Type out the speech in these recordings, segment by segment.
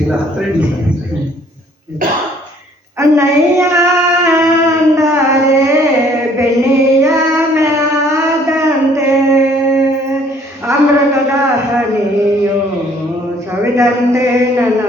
ಇಲ್ಲ ಹತ್ರ ಇಡಿ ಅಣ್ಣಯ್ಯ ಅಂದರೆ ಬೆಣ್ಣೆಯ ಮ್ಯಾದಂತೆ ಅಮೃತದ ಹನಿಯೋ ಸವಿದಂತೆ ನನ್ನ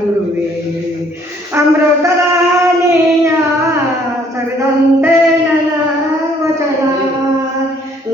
ಗುರುವೇ ಅಮೃತದ ಹನಿಯ ಸವಿದಂತೆ ನನ್ನ ವಚನ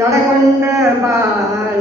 ನಡಕೊಂಡ ಬಾಳ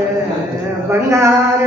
ಬಂಗಾರ ಬಸವಣ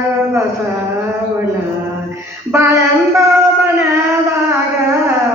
ಬಾಳೆಂಬ ಬನದಾಗ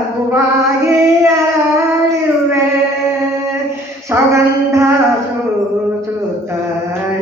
ಹೂವಾಗಿ ಅರಳಿರುವೆ ಸೌಗಂಧ ಸೂಸುತ್ತ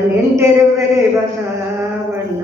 ನಿಂತಿರುವೆ ಬಸವಣ್ಣ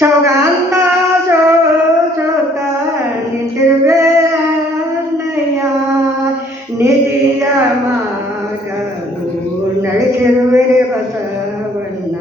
ಸೌಗಂಧ ಸೂಸುತ್ತ ನಿಂತಿರುವೆ ಅಣ್ಣಯ್ಯ ನಿಧಿಯ ಮಾರ್ಗವು ನಡೆಸಿರುವೆ ಬಸವಣ್ಣ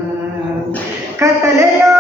ಕತ್ತಲೆಯೋ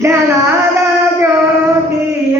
ಜ್ಞಾನದ ಜ್ಯೋತಿಯ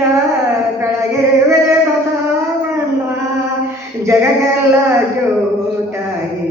ಕೆಳಗಿರುವೆ ಬಸವಣ್ಣ ಜಗಕ್ಕೆಲ್ಲ ಜ್ಯೋತಾಗಿ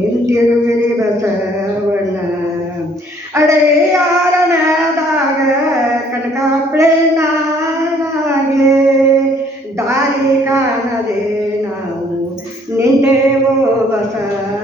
ನಿಂತಿರುವಿರಿ ಬಸವಣ್ಣ. ಅಡೆಯಾರಣದಾಗ ಕನಕಾಪ್ಳೆ ನಾನಾಗೆ, ದಾರಿ ಕಾಣದೆ ನಾವು ನಿಂತೆವು ಬಸವಣ್ಣ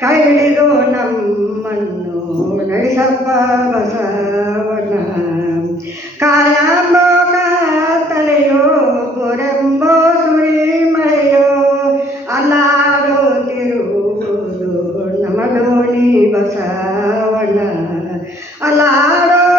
ಕೈ ಹಿಡಿದು ನಮ್ಮನ್ನು ನಡೆಸಪ್ಪ ಬಸವಣ್ಣ ಕಾಯಂಬೋ ಕಾತಲೆಯೋ ಗುರೆಂಬೋ ಸುರಿ ಮಳೆಯೋ ಅಲ್ಲಾಡುತ್ತಿರುವುದು ನಮ್ಮ ಡೋಣಿ ಬಸವಣ್ಣ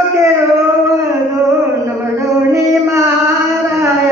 ಅಲ್ಲಾಡುತ್ತಿರುವುದು ನಮ್ಮ ಡೋಣಿ ಮಾರಾಯ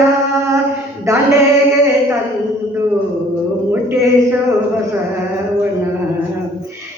ದಂಡೆಗೆ ತಂದು పుట్టే శోభసవన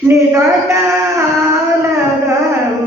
నీ తోట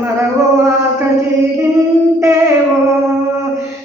మరవో ఆశ చీరింతేవో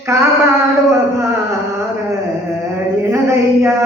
కాపాడువ భార నినదయ్యా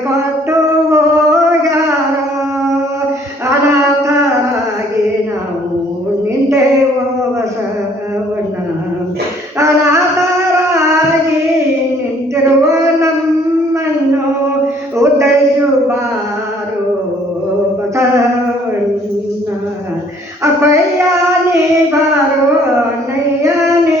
ಅಪ್ಪಯ್ಯ ನೀ ಬಾರೋ ಅಣ್ಣಯ್ಯ ನೀ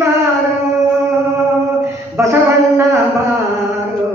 ಬಾರೋ ಬಸವಣ್ಣ ಬಾರೋ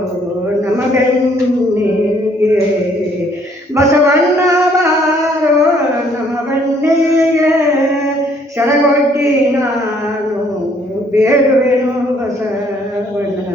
ನಮ್ಮ ಬೆನ್ನಿಗೆ ಬಸವಣ್ಣ ಬಾರೋ ನಮ್ಮ ಬೆನ್ನಿಗೆ ಶರಗೊಡ್ಡಿ ನಾನು ಬೇಡುವೆನು ಬಸವಣ್ಣ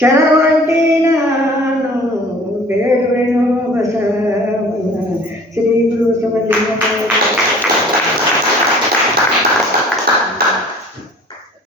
ಶರಗೊಡ್ಡಿ ನಾನು